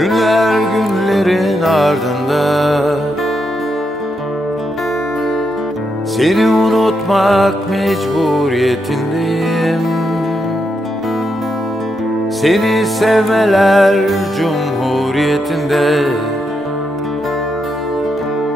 Günler günlerin ardında. Seni unutmak mecburiyetindeyim. Seni sevmeler cumhuriyetinde.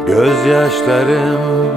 Gözyaşlarım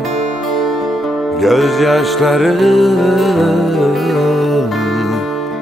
Gözyaşlarım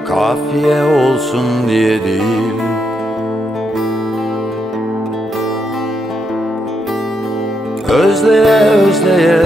Kafiye olsun diye değil Özleye özleye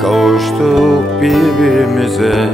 kavuştuk birbirimize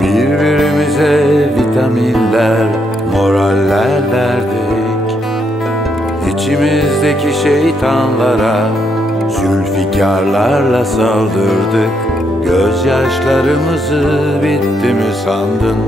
Birbirimize vitaminler, moraller verdik İçimizdeki şeytanlara Zülfikarlarla saldırdık Gözyaşlarımızı bitti mi sandın?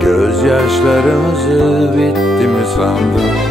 Gözyaşlarımızı bitti mi sandın?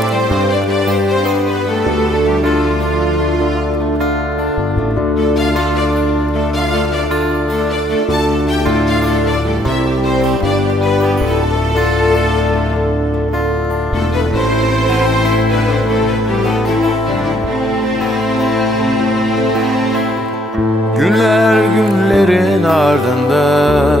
Günler günlerin ardında.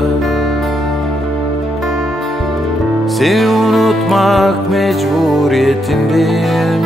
Seni unutmak mecburiyetindeyim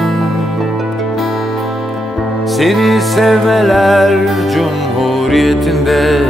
Seni sevmeler cumhuriyetinde.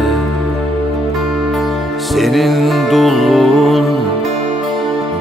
Senin dulluğun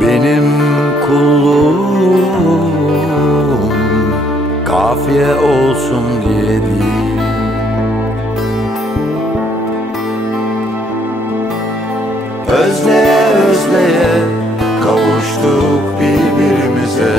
benim kulluğum. Kafiye olsun diye değil Özleye özleye kavuştuk birbirimize.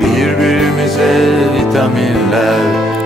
Birbirimize vitaminler,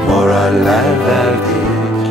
moraller verdik.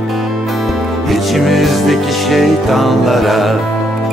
İçimizdeki şeytanlara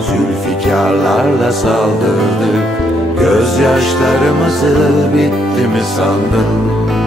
Zülfikarlarla saldırdık. Gözyaşlarımızı bitti mi sandın?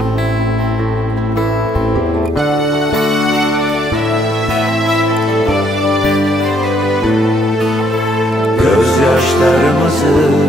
Gözyaşlarımızı bitti mi sandın?